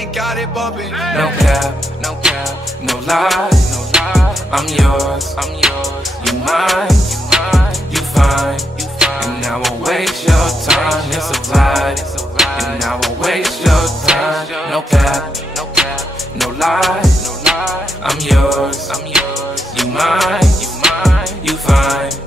Dylan got it bumping. No cap, no cap, no lie, no lie. I'm yours, I'm yours. You mine, you mine. You fine, you fine. And I won't waste your time. It's a vibe, and I won't waste your time. No cap, no cap, no lie, no lie. I'm yours, I'm yours. You mine, you mine. You fine.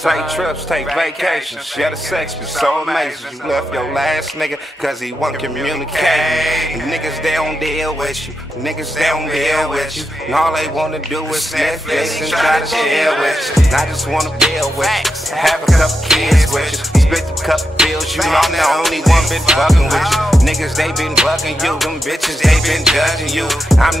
Take trips, take vacations, share the sex be so amazing. You left your last nigga cause he won't communicate. Niggas they don't deal with you, niggas they don't deal with you. And all they wanna do is Netflix and try to chill with you. And I just wanna build with you, have a couple kids with you, split the couple bills. You know I'm the only one been fucking with you. Niggas they been bugging you, them bitches they been judging you. I'm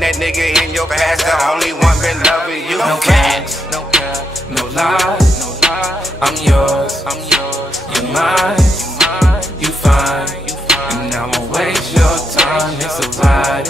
that nigga in your past, the only one been loving you. No cats, no cap, no cap, I'm yours, I'm yours. You mine, you fine. And I won't waste your time. It's a vibe,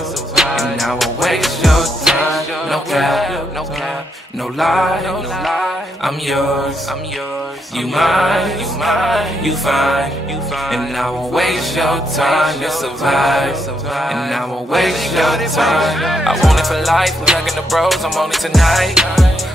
and I won't waste your time. No cap, no cap, no lie, no lie. I'm yours, I'm yours. You mine, you mine. You fine, you fine. And I won't waste your time. A vibe, and I won't waste your time. I want it for life. We hugging the bros. I'm on it tonight.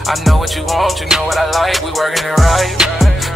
I know what you want, you know what I like. We working it right.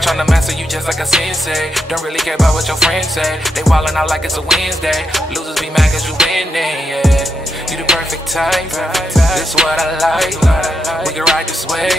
Tryna master you just like a sensei. Don't really care about what your friends say. They wildin' out like it's a Wednesday. Losers be mad cause you. You type. This what I like. We can ride this way.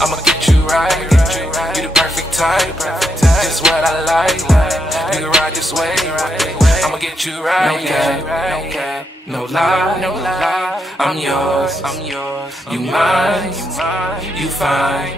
I'ma get you right. You the perfect type. This what I like. You can ride this way. I'ma get you right. No cap, no cap, no lie, no lie. I'm yours, I'm yours. You mine, you fine.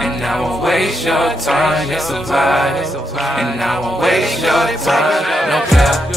And I won't waste your time. It's a vibe, and I won't waste your time. No cap,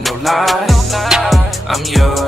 no lie. I'm yours, I'm yours. You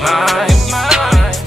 mine.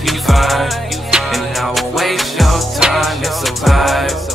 You fine. And I won't waste your time. It's a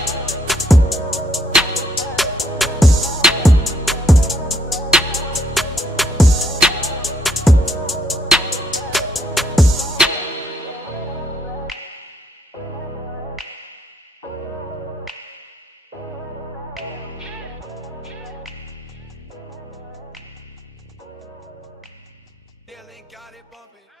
got it bumping.